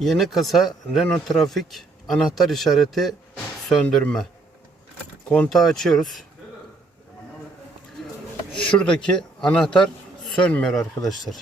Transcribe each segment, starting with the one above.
Yeni kasa Renault Trafik anahtar işareti söndürme. Kontağı açıyoruz. Şuradaki anahtar sönmüyor arkadaşlar.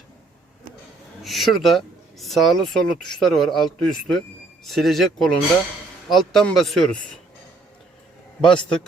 Şurada sağlı sollu tuşları var altlı üstlü. Silecek kolunda alttan basıyoruz. Bastık.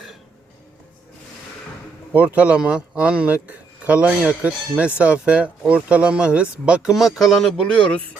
Ortalama, anlık, kalan yakıt, mesafe, ortalama hız, bakıma kalanı buluyoruz.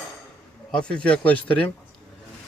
Hafif yaklaştırayım.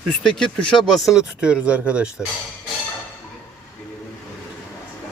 Üstteki tuşa basılı tutuyoruz arkadaşlar.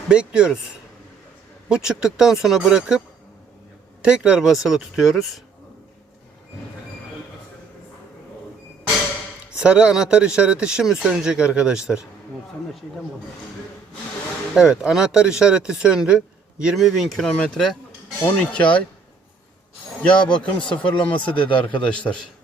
Bekliyoruz. Bu çıktıktan sonra bırakıp tekrar basılı tutuyoruz. Sarı anahtar işareti şimdi sönecek arkadaşlar. Evet anahtar işareti söndü. 20 bin kilometre 12 ay yağ bakım sıfırlaması dedi arkadaşlar.